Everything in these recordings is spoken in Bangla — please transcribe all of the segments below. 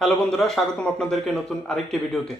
হ্যালো বন্ধুরা, স্বাগতম আপনাদেরকে নতুন আরেকটি ভিডিওতে।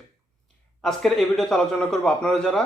আজকের এই ভিডিওতে আলোচনা করব আপনারা যারা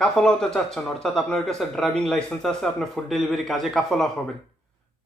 কাফলা হতে চাচ্ছেন, অর্থাৎ আপনার কাছে ড্রাইভিং লাইসেন্স আছে, আপনার ফুড ডেলিভারি কাজে কাফলা হবেন।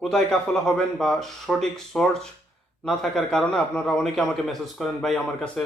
কোথায় কাফলা হবেন বা সঠিক সোর্স না থাকার কারণে আপনারা অনেকে আমাকে মেসেজ করেন, ভাই, আমার কাছে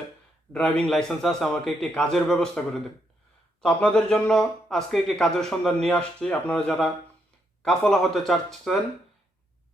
ড্রাইভিং লাইসেন্স আছে, আমাকে একটি কাজের ব্যবস্থা করে দেন। তো আপনাদের জন্য আজকে একটি কাজের সন্ধান নিয়ে আসছি। আপনারা যারা কাফলা হতে চাচ্ছেন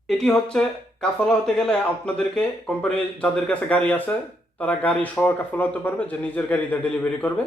এটি হচ্ছে কাফলা হতে গেলে আপনাদেরকে কোম্পানি যাদের কাছে গাড়ি আছে, তারা গাড়ি সহ কাফলা হতে পারবে, যে নিজের গাড়িতে ডেলিভারি করবে।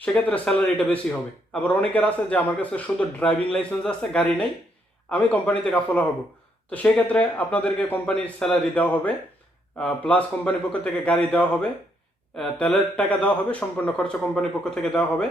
সেক্ষেত্রে স্যালারিটা বেশি হবে। আবার অনেকের আছে যে আমার কাছে শুধু ড্রাইভিং লাইসেন্স আছে, গাড়ি নেই, আমি কোম্পানিতে কাফলা হব। তো সেক্ষেত্রে আপনাদেরকে কোম্পানির স্যালারি দেওয়া হবে প্লাস কোম্পানির পক্ষ থেকে গাড়ি দেওয়া হবে তেলের টাকা দেওয়া হবে, সম্পূর্ণ খরচ কোম্পানির পক্ষ থেকে দেওয়া হবে।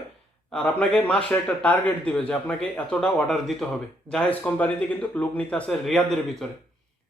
আর আপনাকে মাসে একটা টার্গেট দিবে যে আপনাকে এতটা অর্ডার দিতে হবে। জাহেজ কোম্পানিতে কিন্তু লোক নিতে আছে রিয়াদের ভিতরে।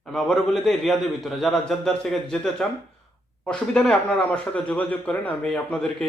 আমি আবারও বলে দিই, রিয়াদের ভিতরে। যারা জেদ্দার থেকে যেতে চান, অসুবিধা নেই, আপনারা আমার সাথে যোগাযোগ করেন, আমি আপনাদেরকে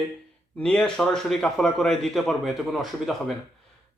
নিয়ে সরাসরি কাফলা করায় দিতে পারব, এতে কোনো অসুবিধা হবে না।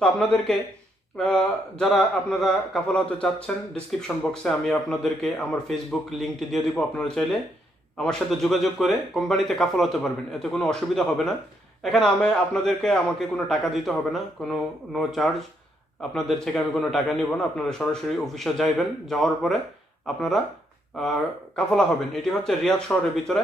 তো আপনাদেরকে যারা আপনারা কাফলা হতে চাচ্ছেন ডিসক্রিপশন বক্সে আমি আপনাদেরকে আমার ফেসবুক লিঙ্কটি দিয়ে দিব, আপনারা চাইলে আমার সাথে যোগাযোগ করে কোম্পানিতে কাফলা হতে পারবেন, এতে কোনো অসুবিধা হবে না। এখানে আমি আপনাদেরকে, আমাকে কোনো টাকা দিতে হবে না, কোনো নো চার্জ আপনাদের থেকে আমি কোনো টাকা নিব না, আপনারা সরাসরি অফিসে যাইবেন, যাওয়ার পরে আপনারা কাফলা হবেন। এটি হচ্ছে রিয়াদ শহরের ভিতরে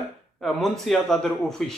মুন্সিয়া তাদের অফিস।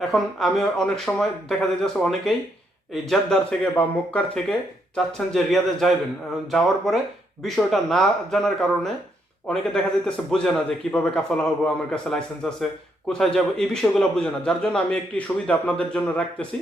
এখন আমি অনেক সময় দেখা যাইতেছে অনেকেই এই জেদ্দার থেকে বা মক্কার থেকে চাচ্ছেন যে রিয়াদে যাইবেন। যাওয়ার পরে বিষয়টা না জানার কারণে অনেকে দেখা যাইতেছে বোঝে না যে কীভাবে কাফলা হব, আমার কাছে লাইসেন্স আছে, কোথায় যাব, এই বিষয়গুলো বোঝে না। যার জন্য আমি একটি সুবিধা আপনাদের জন্য রাখতেছি।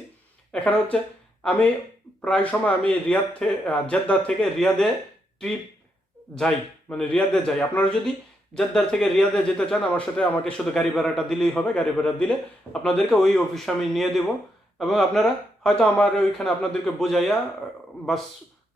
এখানে হচ্ছে, আমি প্রায় সময় আমি রিয়াদ থেকে জেদ্দার থেকে রিয়াদে ট্রিপ যাই মানে রিয়াদে যাই। আপনারা যদি জেদ্দার থেকে রিয়াদে যেতে চান, আমার সাথে আমাকে শুধু গাড়ি ভাড়াটা দিলেই হবে। গাড়ি ভাড়া দিলে আপনাদেরকে ওই অফিসে আমি নিয়ে দেব। এবং আপনারা হয়তো আমার ওইখানে আপনাদেরকে বোঝাইয়া বাস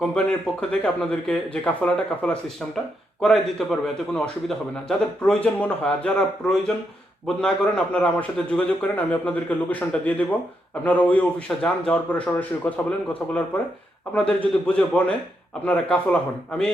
কোম্পানির পক্ষ থেকে আপনাদেরকে যে কাফলাটা, কাফলা সিস্টেমটা করাই দিতে পারবে, এতে কোনো অসুবিধা হবে না। যাদের প্রয়োজন মনে হয়, আর যারা প্রয়োজন বোধ না করেন, আপনারা আমার সাথে যোগাযোগ করেন, আমি আপনাদেরকে লোকেশনটা দিয়ে দেবো। আপনারা ওই অফিসে যান, যাওয়ার পরে সরাসরি কথা বলেন। কথা বলার পরে আপনাদের যদি বুঝে বনে আপনারা কাফলা হন। আমি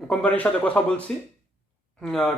কোম্পানির সাথে কথা বলছি।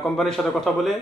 কোম্পানির সাথে কথা বলে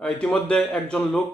ইতিমধ্যে একজন লোক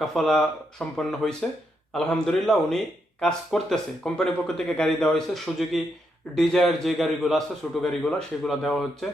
কাফালা সম্পন্ন হয়েছে। আলহামদুলিল্লাহ, উনি কাজ করতেছে। কোম্পানির পক্ষ থেকে গাড়ি দেওয়া হয়েছে। সুজুকি ডিজায়ার যে গাড়িগুলো আছে, ছোটো গাড়িগুলো, সেগুলো দেওয়া হচ্ছে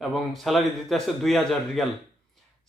এবং স্যালারি দিতে আছে দুই হাজার রিয়াল।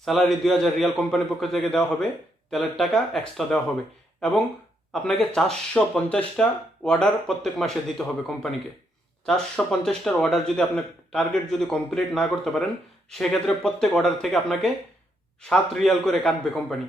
স্যালারি দুই হাজার রিয়াল কোম্পানির পক্ষ থেকে দেওয়া হবে। তেলের টাকা এক্সট্রা দেওয়া হবে এবং আপনাকে চারশো পঞ্চাশটা অর্ডার প্রত্যেক মাসে দিতে হবে কোম্পানিকে। চারশো পঞ্চাশটার অর্ডার যদি আপনি টার্গেট যদি কমপ্লিট না করতে পারেন, সেক্ষেত্রে প্রত্যেক অর্ডার থেকে আপনাকে সাত রিয়াল করে কাটবে কোম্পানি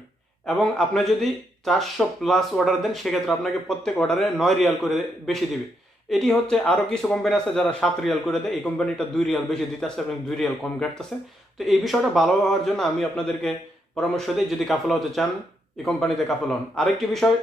এবং আপনি যদি চারশো প্লাস অর্ডার দেন, সেক্ষেত্রে আপনাকে প্রত্যেক অর্ডারে নয় রিয়াল করে বেশি দিবে। এটি হচ্ছে আরও কিছু কোম্পানি আছে যারা সাত রিয়াল করে দেয়। এই কোম্পানিটা দুই রিয়াল বেশি দিতেছে এবং দুই রিয়াল কম কাটতেছে। তো এই বিষয়টা ভালো হওয়ার জন্য আমি আপনাদেরকে পরামর্শ দিই, যদি কাফলা হতে চান, এই কোম্পানিতে কাফলা হন। আরেকটি বিষয়,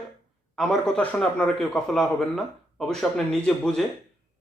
আমার কথা শুনে আপনারা কেউ কাফলা হবেন না। অবশ্যই আপনি নিজে বুঝে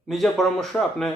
নিজের পরামর্শ আপনি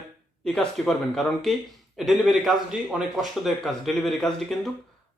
এই কাজটি করবেন। কারণ কি ডেলিভারি কাজটি অনেক কষ্টদায়ক কাজ। ডেলিভারি কাজটি কিন্তু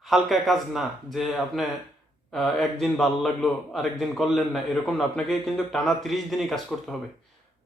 হালকা কাজ না, যে আপনি একদিন ভালো লাগল, আরেকদিন করলেন না, এরকম না। আপনাকে কিন্তু টানা তিরিশ দিনই কাজ করতে হবে।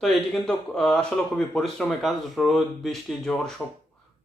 তো এটি কিন্তু আসলে খুবই পরিশ্রমের কাজ। রোদ, বৃষ্টি, জ্বর, সব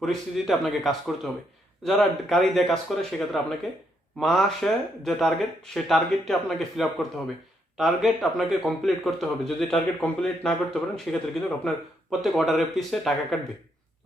পরিস্থিতিতে আপনাকে কাজ করতে হবে। যারা গাড়ি দিয়ে কাজ করে, সেক্ষেত্রে আপনাকে মাসে যে টার্গেট সেই টার্গেটটি আপনাকে ফিল আপ করতে হবে। টার্গেট আপনাকে কমপ্লিট করতে হবে। যদি টার্গেট কমপ্লিট না করতে পারেন, সেক্ষেত্রে কিন্তু আপনার প্রত্যেক অর্ডারের পিসে টাকা কাটবে।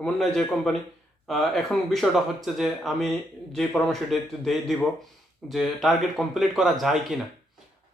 এমন নয় যে কোম্পানি এখন বিষয়টা হচ্ছে যে আমি যে পরামর্শটি দিব যে টার্গেট কমপ্লিট করা যায় কি না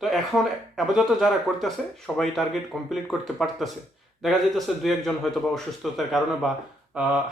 তো এখন আপাতত যারা করতেছে, সবাই টার্গেট কমপ্লিট করতে পারতেছে। দেখা যাইতেছে দু একজন হয়তো বা অসুস্থতার কারণে বা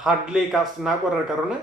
হার্ডলি কাজ না করার কারণে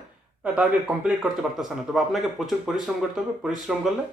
টার্গেট কমপ্লিট করতে পারতেছে না। তবে আপনাকে প্রচুর পরিশ্রম করতে হবে। পরিশ্রম করলে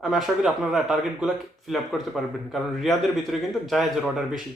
আমি আশা করি আপনারা টার্গেটগুলো ফিল আপ করতে পারবেন। কারণ রিয়াদের ভিতরে কিন্তু জাহাজের অর্ডার বেশি।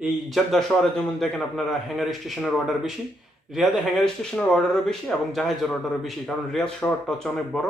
এই জেদ্দা শহরে যেমন দেখেন আপনারা হ্যাঙ্গার স্টেশনের অর্ডার বেশি। রিয়াদে হ্যাঙ্গার স্টেশনের অর্ডারও বেশি এবং জাহাজের অর্ডারও বেশি। কারণ রিয়াদ শহরটা হচ্ছে অনেক বড়।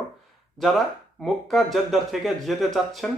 যারা মক্কা, জেদ্দার থেকে যেতে চাচ্ছেন,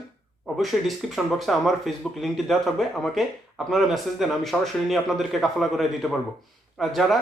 অবশ্যই ডিসক্রিপশন বক্সে আমার ফেসবুক লিঙ্কটি দেওয়া থাকবে। আমাকে আপনারা মেসেজ দেন, আমি সরাসরি নিয়ে আপনাদেরকে কাফলা করে দিতে পারব। আর যারা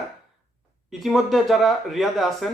ইতিমধ্যে যারা রিয়াদে আছেন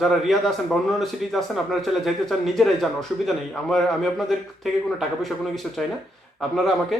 যারা রিয়াদ আছেন বা অন্যান্য সিটিতে আছেন, আপনারা চাইলে যাইতে চান, নিজেরাই যান, অসুবিধা নেই। আমার, আমি আপনাদের থেকে কোনো টাকা পয়সা, কোনো কিছু চাই না। আপনারা আমাকে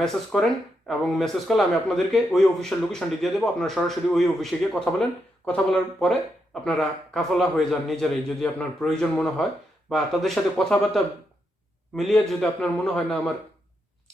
মেসেজ করেন এবং মেসেজ করলে আমি আপনাদেরকে ওই অফিসের লোকেশনটি দিয়ে দেবো। আপনারা সরাসরি ওই অফিসে গিয়ে কথা বলেন। কথা বলার পরে আপনারা কাফলা হয়ে যান নিজেরাই, যদি আপনার প্রয়োজন মনে হয়। বা তাদের সাথে কথাবার্তা মিলিয়ে যদি আপনার মনে হয়, না, আমার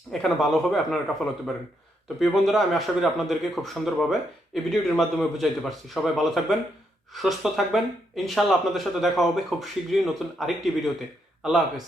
এখানে ভালো হবে আপনারা কাফল হতে পারেন। তো প্রিয় বন্ধুরা, আমি আশা করি আপনাদেরকে খুব সুন্দরভাবে এই ভিডিওটির মাধ্যমে বুঝাইতে পারছি। সবাই ভালো থাকবেন। সুস্থ থাকবেন। ইনশাল্লাহ আপনাদের সাথে দেখা হবে খুব শীঘ্রই নতুন আরেকটি ভিডিওতে। আল্লাহ হাফেজ।